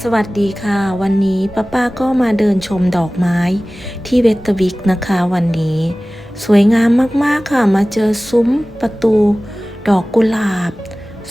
สวัสดีค่ะ วันนี้ป้าป้าก็มาเดินชมดอกไม้ที่เวตวิกนะคะวันนี้ สวยงามมากๆค่ะ มาเจอซุ้มประตู ดอกกุหลาบ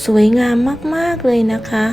สวยงามมากๆเลยนะคะ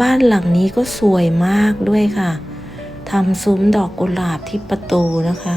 บ้านหลังนี้ก็สวยมากด้วยค่ะทำซุ้มดอกกุหลาบที่ประตูนะคะ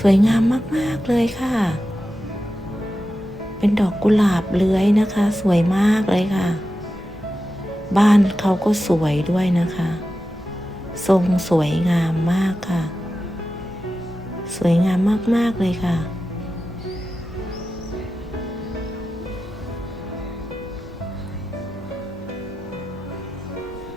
สวยงามมากๆเลยค่ะ เป็นดอกกุหลาบเลื้อยนะคะ สวยมากเลยค่ะ บ้านเขาก็สวยด้วยนะคะ ทรงสวยงามมากค่ะ สวยงามมาก ๆ เลยค่ะ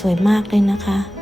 สวยมากเลยนะคะ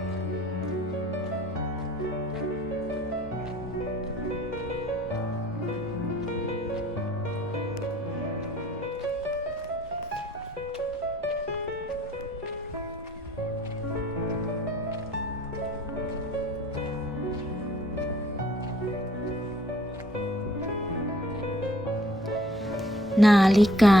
นาฬิกา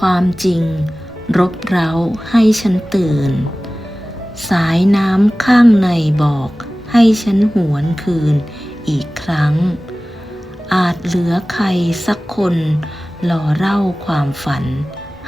ความจริง รบเร้าให้ฉันตื่น สายน้ำข้างในบอกให้ฉันหวนคืนอีกครั้ง อาจเหลือใครสักคนหล่อเล่าความฝัน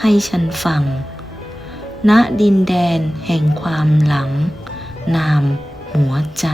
ให้ฉันฟัง ณดินแดนแห่งความหลัง นามหัวใจ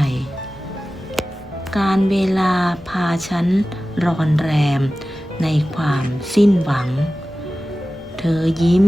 การเวลาพาฉันรอนแรม ในความสิ้นหวัง เธอยิ้ม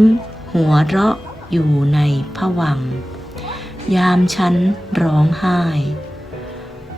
หัวเราะอยู่ในผวัง ยามฉันร้องไห้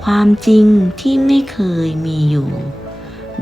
ความจริงที่ไม่เคยมีอยู่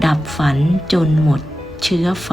ดับฝันจนหมดเชื้อไฟ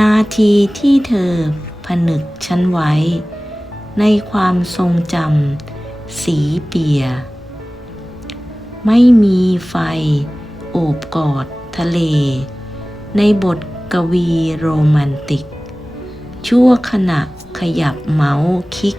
นาทีที่เธอผนึกฉันไว้ ในความทรงจำสีเปีย ไม่มีไฟ โอบกอด ทะเล ในบทกวีโรแมนติก ชั่วขณะขยับเมาส์คิก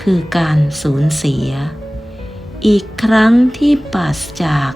คือการสูญเสีย อีกครั้งที่ปราศจาก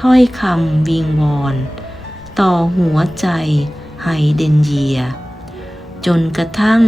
ถ้อยคำวิงวอน ต่อหัวใจไฮเดนเยีย จนกระทั่ง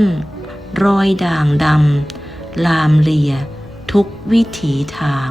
รอยด่างดำลามเลียทุกวิถีทาง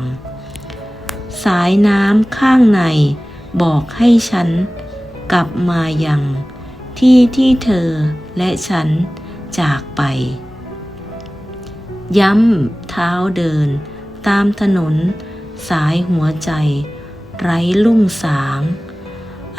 สายน้ำข้างใน บอกให้ฉันกลับมาอยังที่ที่เธอและฉันจากไป ย้ำเท้าเดินตามถนนสายหัวใจ ไร้ลุ่งสาง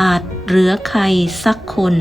อาจเหลือใครสักคน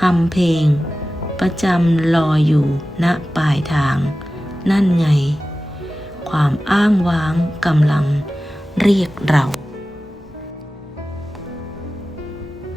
หำเพลง ประจำรออยู่ณปลายทาง นั่นไง ความอ้างว้างกำลังเรียกเรา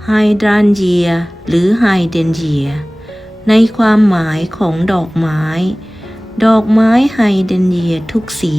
ไฮดรานเยียหรือไฮเดนเยียในความหมายของดอกไม้ ดอกไม้ไฮเดนเยียทุกสี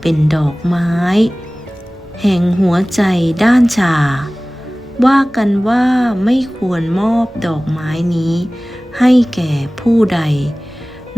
เป็นดอกไม้ แห่งหัวใจด้านชา ว่ากันว่าไม่ควรมอบดอกไม้นี้ ให้แก่ผู้ใด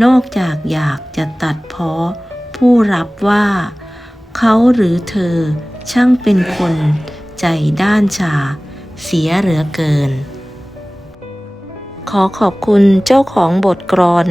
นอกจากอยากจะตัดเพาะผู้รับว่า เขาหรือเธอช่างเป็นคนใจด้านชา เสียเหลือเกิน ขอขอบคุณเจ้าของบทกรอน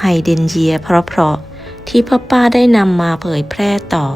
ไฮเดนเยียเพราะๆที่พ่อป้าได้นำมาเผยแพร่ต่อ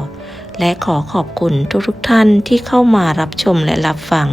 และขอขอบคุณทุกๆท่านที่เข้ามารับชมและรับฟัง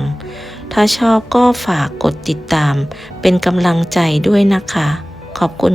ถ้าชอบก็ฝากกดติดตามเป็นกำลังใจด้วยนะคะ ขอบคุณ